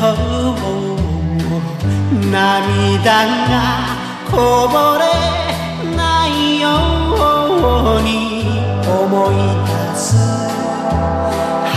こぼ涙がこぼれないように思い出す春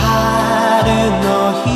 の日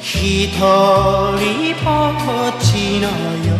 ひとりぼっちの夜。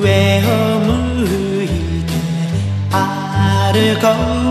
上を向いて歩こう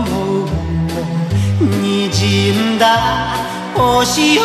死んだ。星を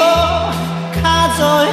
数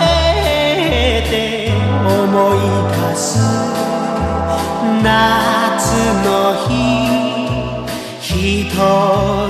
えて思い出す。夏の日。ひと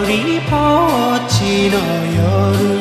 りぼっちの夜。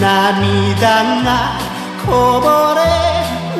涙がこぼれ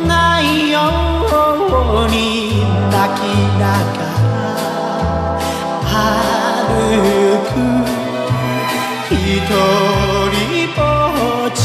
ないように泣きながら歩く一人ぼっち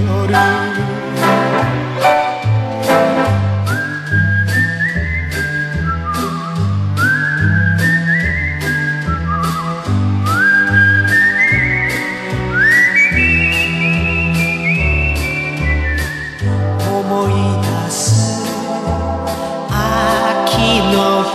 の夜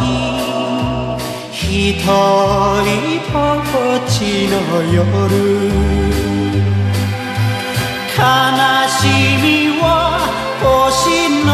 の日一人ぼっちの夜悲しみは星の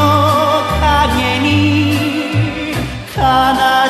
影に悲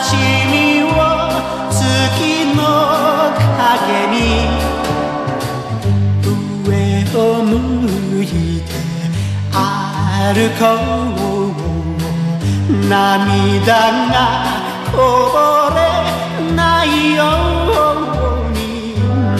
しみは月の影に上を向いて歩こう涙がこぼれないように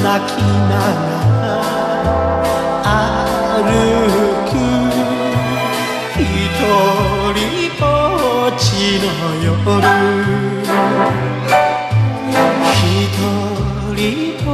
泣きながら歩く一人ぼっちの夜一人ぼ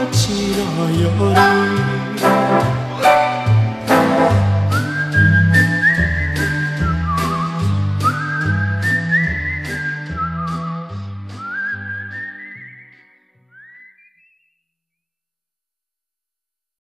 っちの夜